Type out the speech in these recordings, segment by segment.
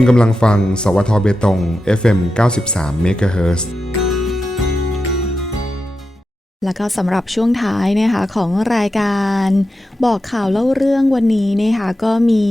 คุณกำลังฟัง สวทเบตง FM 93 MHz แล้วก็สำหรับช่วงท้ายนะคะของรายการบอกข่าวเล่าเรื่องวันนี้นะคะก็มี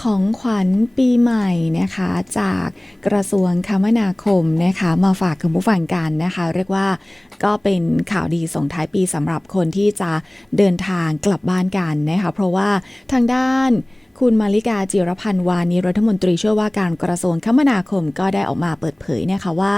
ของขวัญปีใหม่นะคะจากกระทรวงคมนาคมนะคะมาฝากคุณผู้ฟังกันนะคะ เรียกว่าก็เป็นข่าวดีส่งท้ายปีสำหรับคนที่จะเดินทางกลับบ้านกันนะคะเพราะว่าทางด้าน คุณมาริกาจิรพันธ์วานิรัฐมนตรีช่วยว่าการกระทรวงคมนาคมก็ได้ออกมาเปิดเผยนะคะว่า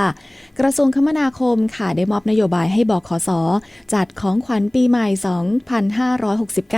กระทรวงคมนาคมค่ะได้มอบนโยบายให้บขสจัดของขวัญปีใหม่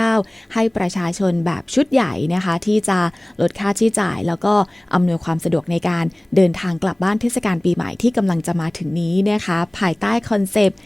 2569 ให้ประชาชนแบบชุดใหญ่นะคะ ที่จะลดค่าใช้จ่าย แล้วก็อำนวยความสะดวกในการเดินทางกลับบ้านเทศกาลปีใหม่ที่กำลังจะมาถึงนี้นะคะ ภายใต้คอนเซปต์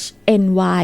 HNY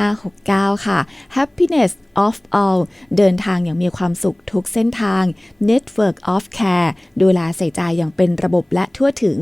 2569 ค่ะ Happiness of all เดินทางอย่างมีความสุขทุกเส้นทาง Network of Care ดูแลใส่ใจอย่างเป็นระบบและทั่วถึง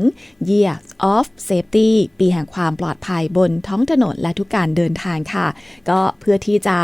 Year of Safety ปีแห่งความปลอดภัยบนท้องถนนและทุกการเดินทางค่ะ ก็เพื่อที่จะ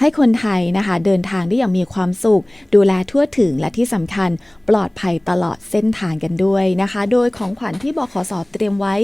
ให้คนไทยนะคะ เดินทางได้อย่างมีความสุข ดูแลทั่วถึงและที่สำคัญปลอดภัยตลอดเส้นทางกันด้วยนะคะ โดยของขวัญที่บขสเตรียมไว้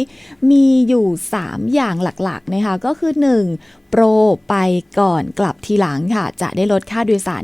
มีอยู่ 3 อย่างหลักๆนะคะก็คือ 1. โปรไปก่อนกลับทีหลังค่ะ จะได้ลดค่าโดยสาร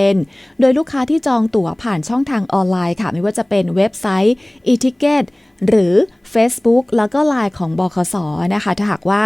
20%โดยลูกค้าที่จองตั๋วผ่านช่องทางออนไลน์ค่ะ ไม่ว่าจะเป็นเว็บไซต์ e-ticket หรือ Facebook แล้วก็ Line ของบคสนะคะ ถ้าหากว่า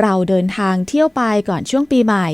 เราเดินทางเที่ยวไปก่อนช่วงปีใหม่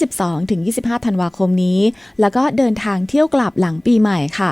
22-25 ธันวาคมนี้ แล้วก็เดินทางเที่ยวกลับหลังปีใหม่ค่ะ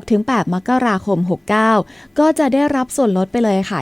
6-8 มกราคม 69 ก็จะได้รับส่วนลดไปเลยค่ะ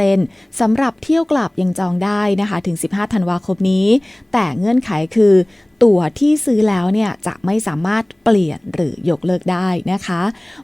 20%สำหรับเที่ยวกลับยังจองได้นะคะ ถึง 15 ธันวาคมนี้ แต่เงื่อนไขคือ ตั๋วที่ซื้อแล้วเนี่ยจะไม่สามารถเปลี่ยนหรือยกเลิกได้นะคะ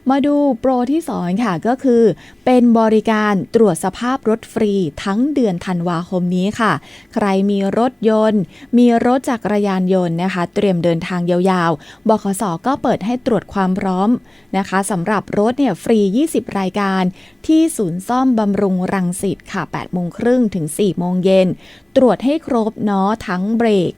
มาดูโปรที่2ค่ะก็คือ เป็นบริการตรวจสภาพรถฟรีทั้งเดือนธันวาคมนี้ค่ะ ใครมีรถยนต์ มีรถจักรยานยนต์นะคะ เตรียมเดินทางยาวๆ บขสก็เปิดให้ตรวจความพร้อมนะคะสำหรับรถเนี่ยฟรี 20 รายการที่ศูนย์ซ่อมบำรุงรังสิตค่ะ8โมงครึ่งถึง4โมงเย็นตรวจให้ครบเนาะทั้งเบรก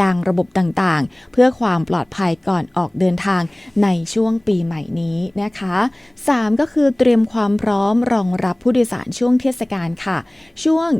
ยางระบบต่างๆ เพื่อความปลอดภัยก่อนออกเดินทางในช่วงปีใหม่นี้นะคะ 3 ก็คือเตรียมความพร้อมรองรับผู้โดยสารช่วงเทศกาลค่ะ ช่วง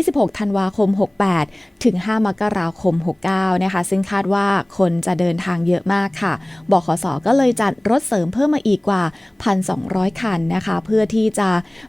26 ธันวาคม 68 ถึง 5 มกราคม 69 นะคะ ซึ่งคาดว่าคนจะเดินทางเยอะมากค่ะ บขสก็เลยจัดรถเสริมเพิ่มมาอีกกว่า 1,200 คันนะคะ เพื่อที่จะ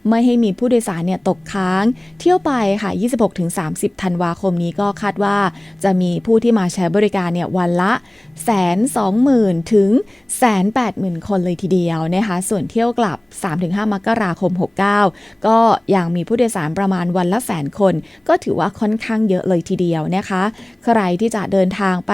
ไม่ให้มีผู้โดยสารเนี่ยตกค้าง เที่ยวไปค่ะ 26ถึง30 ธันวาคมนี้ก็คาดว่าจะมีผู้ที่มาใช้บริการเนี่ยวันละแสนสองหมื่นถึงแสนแปดหมื่นคนเลยทีเดียวนะคะ ส่วนเที่ยวกลับ 3-5 มกราคม 69 ก็ยังมีผู้โดยสารประมาณวันละแสนคนก็ถือว่าค่อนข้างเยอะเลยทีเดียวนะคะ ใครที่จะเดินทางไป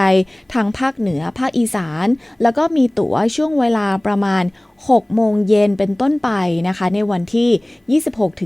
ทางภาคเหนือภาคอีสาน แล้วก็มีตั๋วช่วงเวลาประมาณ 6 โมงเย็นเป็นต้นไปนะคะ ในวันที่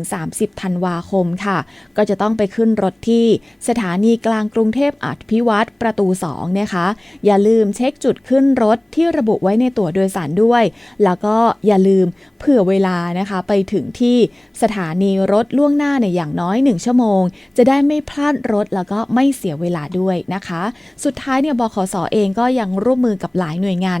26-30 ธันวาคมค่ะ ก็จะต้องไปขึ้นรถที่สถานีกลางกรุงเทพอภิวัตรประตู 2 นะคะ อย่าลืมเช็คจุดขึ้นรถที่ระบุไว้ในตั๋วโดยสารด้วย แล้วก็อย่าลืมเผื่อเวลานะคะ ไปถึงที่สถานีรถล่วงหน้าในอย่างน้อย 1 ชั่วโมง จะได้ไม่พลาดรถแล้วก็ไม่เสียเวลาด้วยนะคะ สุดท้ายเนี่ยบขสเองก็ยังร่วมมือกับหลายหน่วยงาน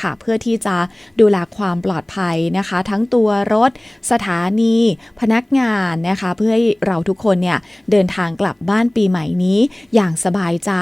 ค่ะ เพื่อที่จะดูแลความปลอดภัยนะคะ ทั้งตัวรถ สถานี พนักงานนะคะ เพื่อให้เราทุกคนเนี่ยเดินทางกลับบ้านปีใหม่นี้ อย่างสบายใจ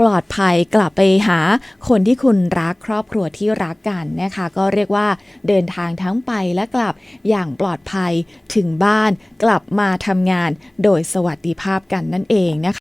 ปลอดภัยกลับไปหาคนที่คุณรักครอบครัวที่รักกันนะคะ ก็เรียกว่าเดินทางทั้งไปและกลับอย่างปลอดภัยถึงบ้านกลับมาทำงานโดยสวัสดิภาพกันนั่นเองนะคะ